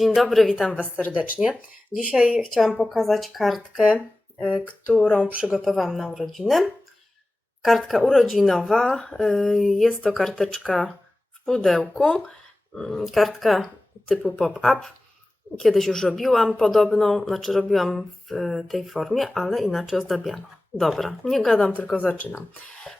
Dzień dobry, witam Was serdecznie. Dzisiaj chciałam pokazać kartkę, y, którą przygotowałam na urodziny. Kartka urodzinowa. y, Jest to karteczka w pudełku. mm, Kartka typu pop-up. Kiedyś już robiłam podobną, znaczy robiłam w tej formie, ale inaczej ozdabiano. Dobra, nie gadam, tylko zaczynam.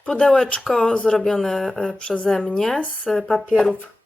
Pudełeczko zrobione y, przeze mnie z papierów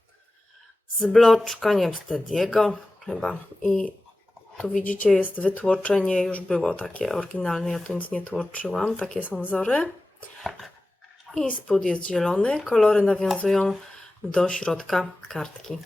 z bloczka, nie wiem, z Tediego chyba. I tu widzicie jest wytłoczenie, już było takie oryginalne, ja tu nic nie tłoczyłam. Takie są wzory. I spód jest zielony. Kolory nawiązują do środka kartki.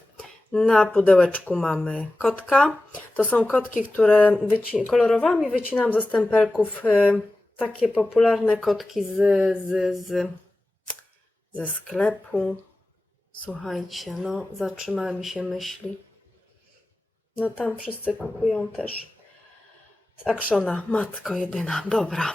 Na pudełeczku mamy kotka. To są kotki, które wyci- kolorowałam i wycinam ze stempelków. y, Takie popularne kotki z, z, z, ze sklepu. Słuchajcie, no zatrzymały mi się myśli. No tam wszyscy kupują też z Akszona. Matko jedyna, dobra.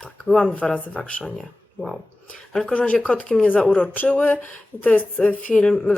Tak, byłam dwa razy w Akszonie. Wow. Ale w każdym razie kotki mnie zauroczyły i to jest e, film,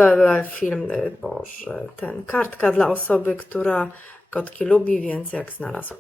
film, e, boże, ten, kartka dla osoby, która kotki lubi, więc jak znalazł.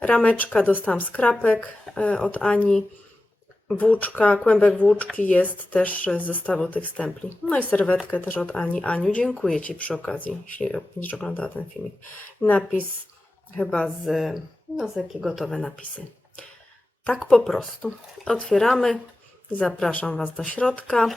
Rameczka dostałam skrapek e, od Ani. Włóczka, kłębek włóczki jest też z zestawu tych stempli. No i serwetkę też od Ani. Aniu, dziękuję Ci przy okazji, jeśli będziesz oglądała ten filmik. Napis chyba z, no z jakie gotowe napisy. Tak po prostu. Otwieramy. Zapraszam Was do środka.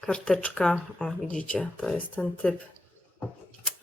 Karteczka, o widzicie, to jest ten typ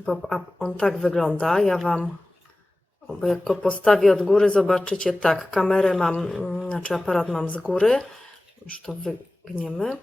pop-up. On tak wygląda. Ja Wam Bo jak go postawię od góry, zobaczycie tak, kamerę mam, mm, znaczy aparat mam z góry, już to wygniemy,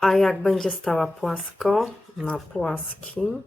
a jak będzie stała płasko, na płaskim,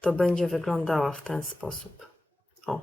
to będzie wyglądała w ten sposób. O,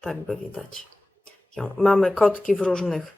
tak by widać. Mamy kotki w różnych,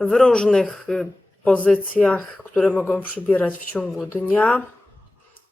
w różnych y, pozycjach, które mogą przybierać w ciągu dnia.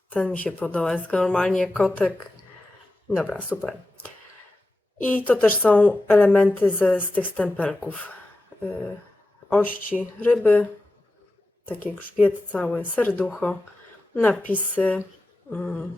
Ten mi się podoba, jest normalnie kotek. Dobra, super. I to też są elementy ze, z tych stempelków. Yy, ości ryby, taki grzbiet cały, serducho, napisy. Mm.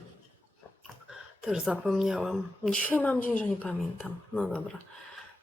Też zapomniałam. Dzisiaj mam dzień, że nie pamiętam. No dobra.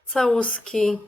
Całuski.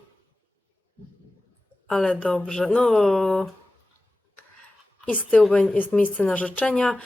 Ale dobrze. No. I z tyłu jest miejsce na życzenia.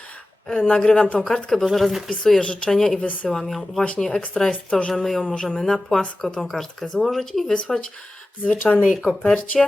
E, Nagrywam tą kartkę, bo zaraz wypisuję życzenia i wysyłam ją. Właśnie ekstra jest to, że my ją możemy na płasko tą kartkę złożyć i wysłać zwyczajnej kopercie.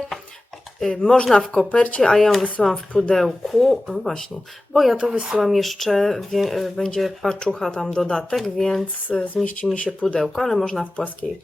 Y, Można w kopercie, a ja ją wysyłam w pudełku. No właśnie, bo ja to wysyłam jeszcze, y, będzie paczucha tam dodatek, więc y, zmieści mi się pudełko, ale można w płaskiej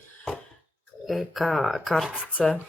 ka kartce,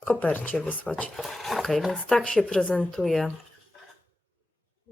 kopercie wysłać. Ok, więc tak się prezentuje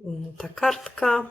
mm, ta kartka.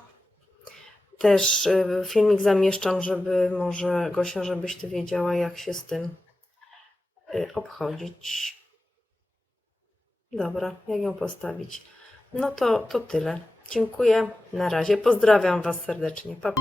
Też filmik zamieszczam, żeby może Gosia, żebyś ty wiedziała, jak się z tym obchodzić. Dobra, jak ją postawić? No to, to tyle. Dziękuję. Na razie. Pozdrawiam Was serdecznie. Pa.